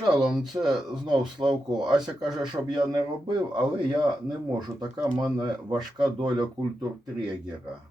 Шалом, це знов Славко. Ася каже, щоб я не робив, але я не можу. Така в мене важка доля культуртрегера.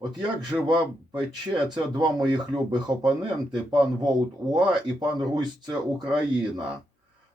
От як же вам пече, це два моїх любих опоненти, пан Волт УА і пан Русь це Україна.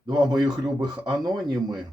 Два моїх любих аноніми.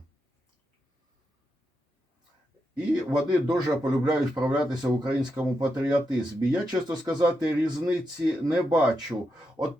І вони дуже полюбляють вправлятися в українському патріотизмі. Я, чесно сказати, різниці не бачу. От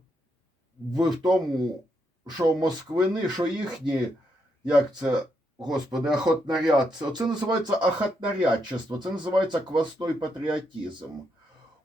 в тому, що москвини, що їхні, як це, господи, охотнаряд, це, це називається охотнарядчество, це називається квастой патріотизм.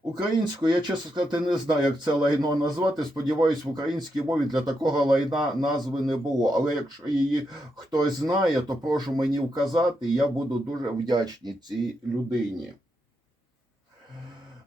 Українською, я чесно сказати, не знаю, як це лайно назвати. Сподіваюсь, в українській мові для такого лайна назви не було. Але якщо її хтось знає, то прошу мені вказати, я буду дуже вдячний цій людині.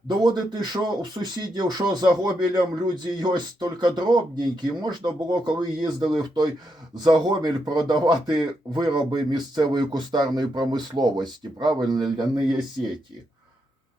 Доводити, що у сусідів, що за Гомелем люди є тільки дробненькі, можна було, коли їздили в той Загомель продавати вироби місцевої кустарної промисловості, правильно, ляні сеті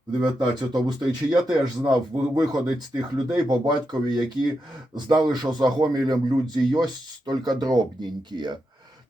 в 19 сторіччі. Я теж знав виходить з тих людей по батькові, які знали, що за Гомелем люди є тільки дробненькі.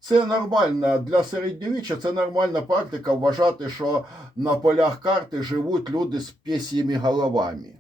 Це нормально для середньовіччя, це нормальна практика вважати, що на полях карти живуть люди з п'ясіми головами.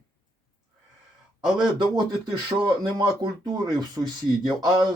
Але доводити, що нема культури в сусідів, а,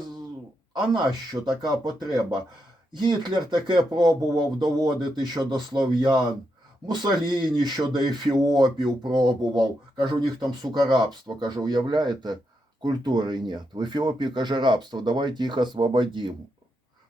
а нащо така потреба? Гітлер таке пробував доводити щодо слов'ян. Мусоліні щодо ефіопів пробував. Каже, у них там сука рабство. Каже, уявляєте, культури нет. В Ефіопії каже рабство, давайте їх освободимо.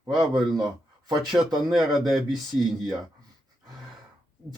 Правильно, фачета нера де Абісінія.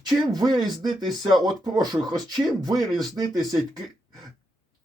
Чим ви різнитеся, от прошу їх, чим ви різнитеся,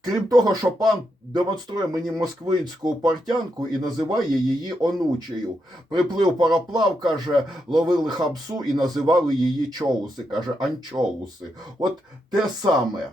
крім того, що пан демонструє мені москвинську портянку і називає її онучею. Приплив пароплав, каже, ловили хабсу і називали її чоуси, каже, анчоуси. От те саме.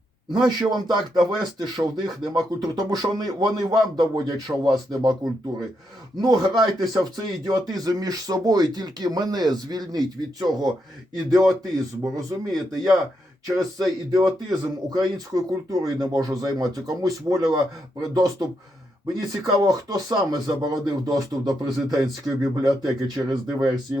Нащо вам так довести, що в них нема культури? Тому що вони, вони вам доводять, що у вас нема культури. Ну, грайтеся в цей ідіотизм між собою, тільки мене звільнить від цього ідіотизму. Розумієте? Я через цей ідіотизм українською культурою не можу займатися. Комусь воліла при доступ. Мені цікаво, хто саме заборонив доступ до президентської бібліотеки через диверсії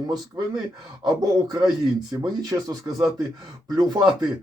Москвини або українці. Мені, чесно сказати, плювати.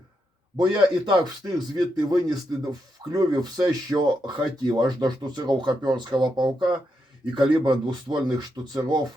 Бо я і так встиг звідти винести в клюві все, що хотів, аж до штуцеров Хоперського полка і калібра двуствольних штуцеров,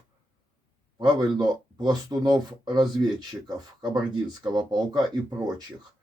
правильно, пластунов-разведчиков Кабардинського полка і прочих.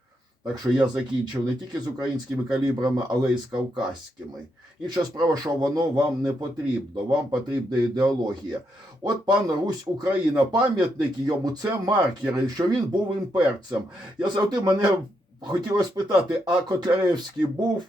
Так що я закінчив не тільки з українськими калібрами, але й з кавказькими. Інша справа, що воно вам не потрібно, вам потрібна ідеологія. От пан Русь Україна, пам'ятник йому це маркери, що він був імперцем. Я завжди мене хотілося спитати, а Котляревський був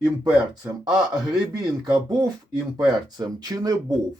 імперцем, а Гребінка був імперцем чи не був?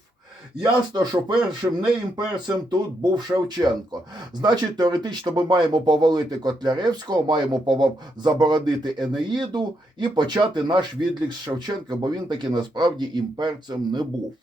Ясно, що першим не імперцем тут був Шевченко. Значить, теоретично ми маємо повалити Котляревського, маємо пова- заборонити Енеїду і почати наш відлік з Шевченка, бо він таки насправді імперцем не був.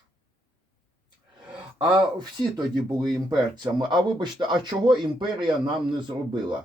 А всі тоді були імперцями. А вибачте, а чого імперія нам не зробила?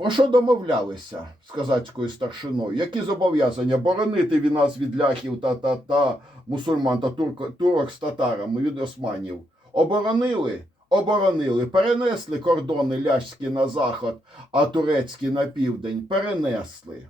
Про що домовлялися з козацькою старшиною? Які зобов'язання? Боронити від нас від ляхів та, та, та мусульман та турк, турок з татарами від османів. Оборонили? Оборонили. Перенесли кордони ляшські на захід, а турецькі на південь. Перенесли.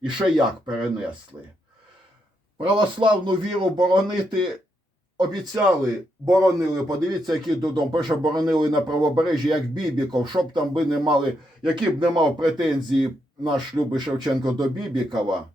І ще як перенесли? Православну віру боронити обіцяли, боронили. Подивіться, які додому. Перше боронили на правобережжі, як Бібіков, щоб там би не мали, які б не мав претензії наш любий Шевченко до Бібікова.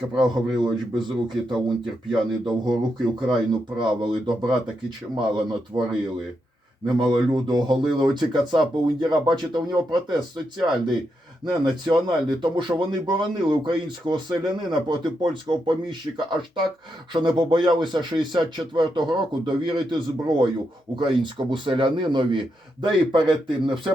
Капрал Гаврилович Безрукий та унтір п'яний довгоруки Україну правили, добра таки чимало натворили. Немало люду оголили оці кацапи ундіра. Бачите, у нього протест соціальний, не національний, тому що вони боронили українського селянина проти польського поміщика аж так, що не побоялися 64-го року довірити зброю українському селянинові. Да і перед тим не все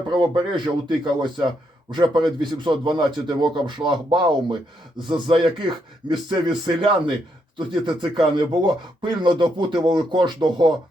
правобережжя утикалося вже перед 812 роком шлагбауми, за яких місцеві селяни, тоді ТЦК не було, пильно допутували кожного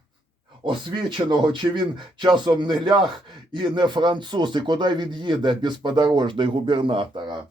освіченого, чи він часом не ляг і не француз, і куди він їде безподорожний губернатора.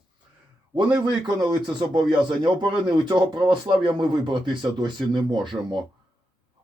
Вони виконали це зобов'язання, оборонили. Цього православ'я ми вибратися досі не можемо.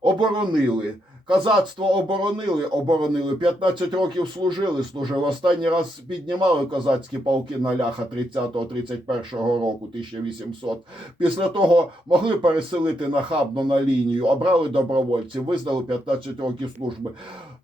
Оборонили. Казацтво оборонили, оборонили. 15 років служили, служили. Останній раз піднімали козацькі полки на ляха 30-31 року, 1800. Після того могли переселити нахабно на лінію, обрали добровольців, визнали 15 років служби.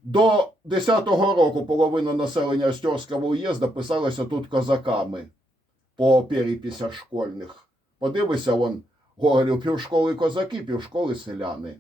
До 10-го року половина населення Остерського уїзда писалася тут козаками по переписях школьних. Подивися, вон Гоголів півшколи козаки, півшколи селяни.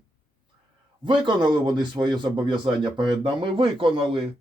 Виконали вони свої зобов'язання перед нами, виконали.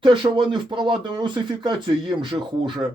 Те, що вони впровадили русифікацію, їм же хуже.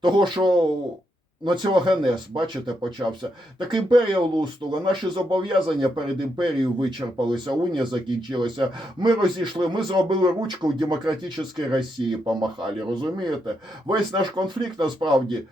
Того, що націогенез, бачите, почався. Так імперія луснула, наші зобов'язання перед імперією вичерпалися, унія закінчилася. Ми розійшли, ми зробили ручку в демократичній Росії, помахали, розумієте? Весь наш конфлікт насправді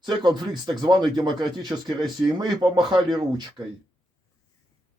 це конфлікт з так званою демократичною Росією. Ми помахали ручкою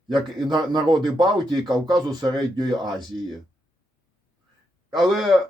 як і народи Балтії, Кавказу, Середньої Азії. Але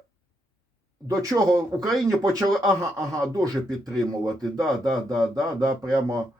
до чого в Україні почали ага, ага, дуже підтримувати. Да, да, да, да, да, прямо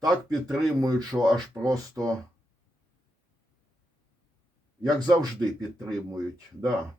так підтримують, що аж просто, як завжди, підтримують. Да.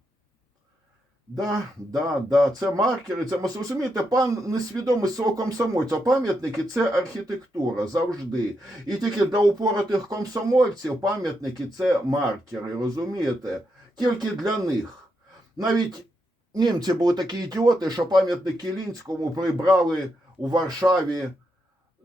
Да, да, да, це маркери, це ми розумієте, пан несвідомий свого комсомольця. Пам'ятники це архітектура завжди. І тільки для упоротих комсомольців пам'ятники це маркери, розумієте? Тільки для них. Навіть німці були такі ідіоти, що пам'ятник Кілінському прибрали у Варшаві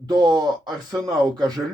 до арсеналу. Каже,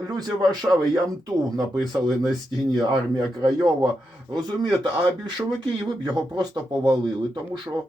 люди, Варшави, Ямту написали на стіні армія Крайова. Розумієте, а більшовики і ви б його просто повалили, тому що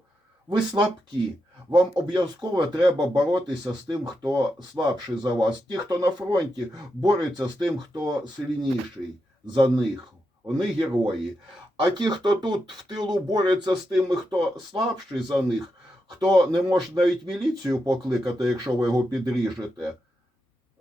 ви слабкі. Вам обов'язково треба боротися з тим, хто слабший за вас. Ті, хто на фронті, борються з тим, хто сильніший за них. Вони герої. А ті, хто тут в тилу бореться з тими, хто слабший за них, хто не може навіть міліцію покликати, якщо ви його підріжете.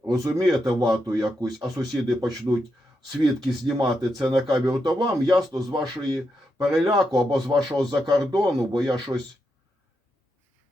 Розумієте вату якусь, а сусіди почнуть свідки знімати це на камеру, то вам ясно з вашої переляку або з вашого закордону, бо я щось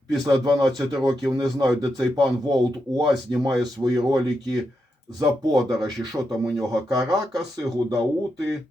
після 12 років не знаю, де цей пан Волт УАЗ знімає свої ролики за подорожі. Що там у нього? Каракаси, Гудаути.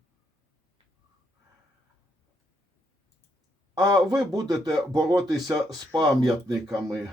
А ви будете боротися з пам'ятниками.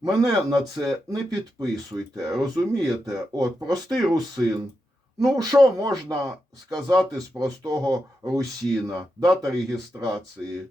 Мене на це не підписуйте, розумієте? От, простий русин. Ну, що можна сказати з простого русіна? Дата реєстрації.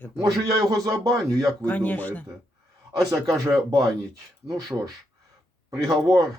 Я Може, я його забаню, як ви Конечно. думаєте? Ася каже, баніть. Ну що ж, приговор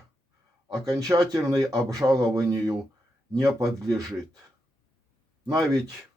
окончательний обжалованию не подлежить. Навіть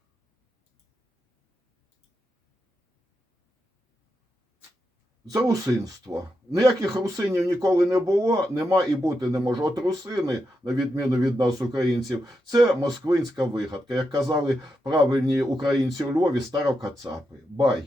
за русинство. Ніяких русинів ніколи не було, нема і бути не може. От русини, на відміну від нас, українців, це москвинська вигадка. Як казали правильні українці у Львові, старокацапи. Бай.